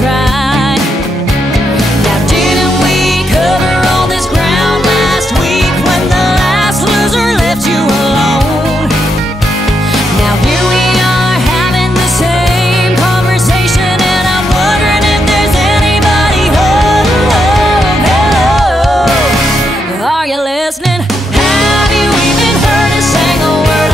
the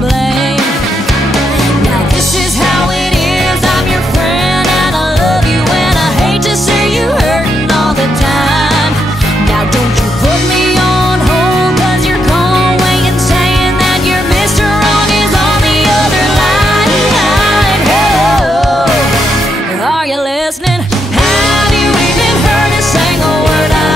blame